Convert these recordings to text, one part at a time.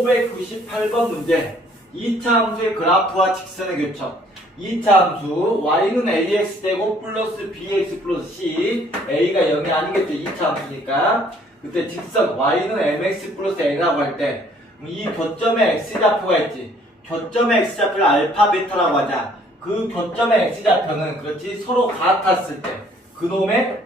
28번 문제. 2차 함수의 그래프와 직선의 교점. 2차 함수 y는 ax 되고 플러스 bx 플러스 c. a가 0이 아니겠죠 2차 함수니까. 그때 직선 y는 mx 플러스 a라고 할 때. 이 교점에 x좌표가 있지. 교점의 x좌표를 알파 베타라고 하자. 그 교점의 x좌표는 그렇지 서로 같았을 때. 그놈의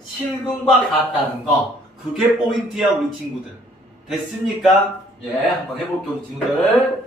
실근과 같다는 거. 그게 포인트야 우리 친구들 됐습니까? 예, 한번 해볼게요, 우리 친구들.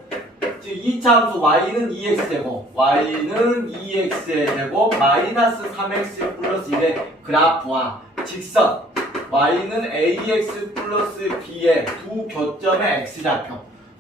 지금 2차 함수 y는 2x제곱, y는 2x의 제곱, 마이너스 3x 플러스 1의 그래프와 직선, y는 ax 플러스 b의 두 교점의 x좌표,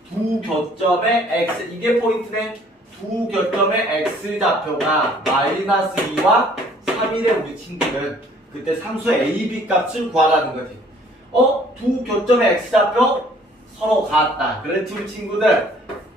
두 교점의 x, 이게 포인트네. 두 교점의 x좌표가 마이너스 2와 3일의 우리 친구들. 그때 상수 a, b 값을 구하라는 거지. 어? 두 교점의 x좌표 서로 같다. 그렇지 우리 친구들.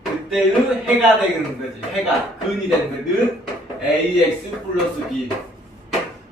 그때의 해가 되는 거지. 해가 근이 되는 거지. 는 ax 플러스 b.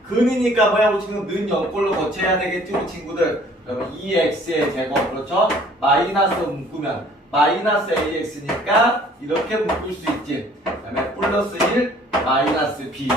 근이니까 뭐야 우리 친구 는 0꼴로 거쳐야 되겠지 우리 친구들. 그러면 2x의 제곱 그렇죠? 마이너스 묶으면 마이너스 ax니까 이렇게 묶을 수 있지. 그다음에 플러스 1 마이너스 b.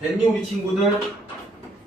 됐니 우리 친구들?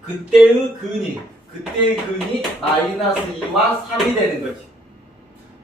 그때의 근이 그때의 근이 마이너스 2와 3이 되는 거지.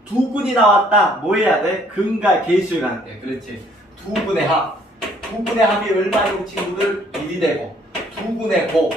두 근이 나왔다. 뭐 해야 돼? 근과 계수를 할 때. 그렇지. 두 근의 합. 두 근의 합이 얼마니 친구들? 1이 되고. 두 근의 곱.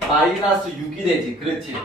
마이너스 6이 되지. 그렇지.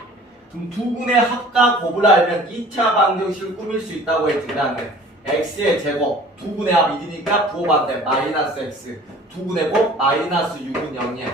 그럼 두 근의 합과 곱을 알면 2차 방정식을 꾸밀 수 있다고 했지. 그 다음에 x의 제곱. 두 근의 합 1이니까 부호반대 마이너스 x. 두 근의 곱 마이너스 6은 0이야.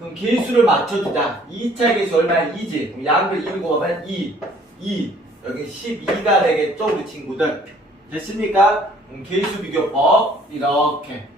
그럼 계수를 맞춰주자. 2차 계수 얼마야? 2지. 그럼 양을 2를 곱하면 2, 2. 여기 12가 되겠죠, 우리 친구들. 됐습니까? 그럼 계수 비교법 이렇게,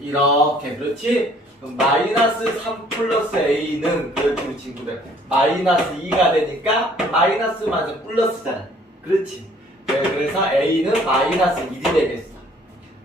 이렇게, 그렇지? 그럼 마이너스 3 플러스 a는 그렇지, 우리 친구들. 마이너스 2가 되니까 마이너스 맞아 플러스잖아. 그렇지? 네, 그래서 a는 마이너스 1이 되겠어.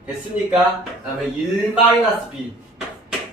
됐습니까? 그 다음에 1 마이너스 b.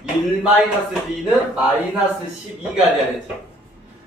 1 마이너스 b는 마이너스 12가 돼야 되지.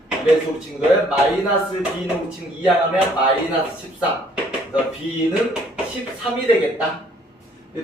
그래서 우리 친구들 마이너스 b는 우리 이항하면 마이너스 13. 그래서 b는 13이 되겠다.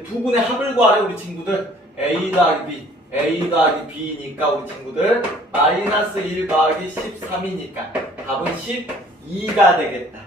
두 분의 합을 구하래 우리 친구들. a 더하기 b. a 더하기 b니까 우리 친구들 마이너스 1 더하기 13이니까 답은 12가 되겠다.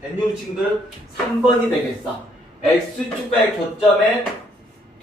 됐니 우리 친구들? 3번이 되겠어. x축과의 교점에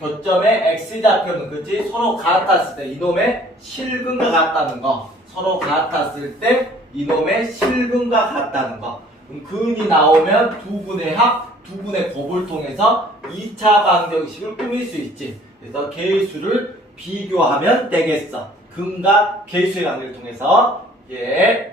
교점의 x좌표는 그지 서로 같았을 때 이놈의 실근과 같다는 거. 서로 같았을 때 이놈의 실근과 같다는 거. 그럼 근이 나오면 두 분의 합, 두 분의 곱을 통해서 2차 방정식을 꾸밀 수 있지. 그래서 계수를 비교하면 되겠어. 근과 계수의 관계를 통해서. 예